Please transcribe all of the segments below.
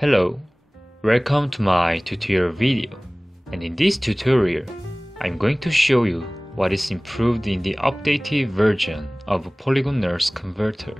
Hello, welcome to my tutorial video. And in this tutorial, I'm going to show you what is improved in the updated version of Polygon NURBS Converter.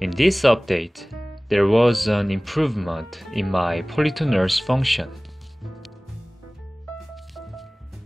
In this update, there was an improvement in my PolyToNURBS function.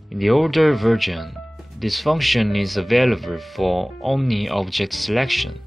In the older version, this function is available for only object selection.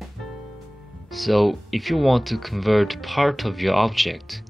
So if you want to convert part of your object,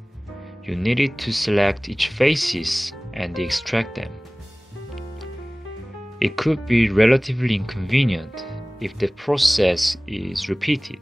you needed to select each faces and extract them. It could be relatively inconvenient if the process is repeated.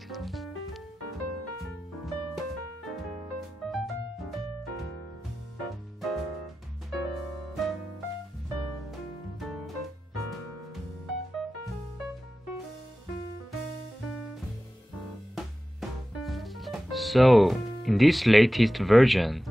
So, in this latest version,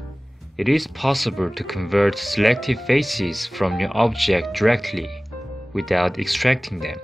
it is possible to convert selected faces from your object directly without extracting them.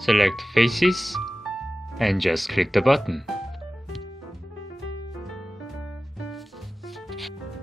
Select faces and just click the button.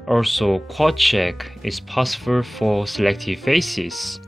Also, quad check is possible for selected faces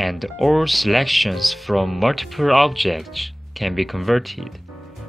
and all selections from multiple objects can be converted,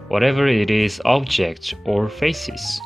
whatever it is objects or faces.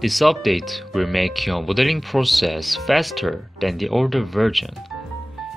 This update will make your modeling process faster than the older version,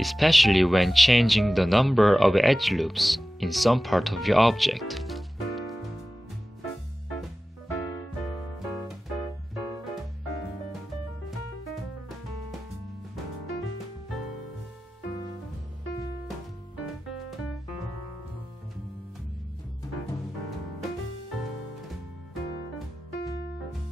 especially when changing the number of edge loops in some part of your object.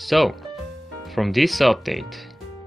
So, from this update,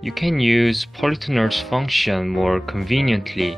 you can use PolyToNURBS function more conveniently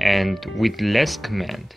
and with less command.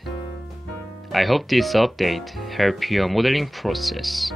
I hope this update help your modeling process.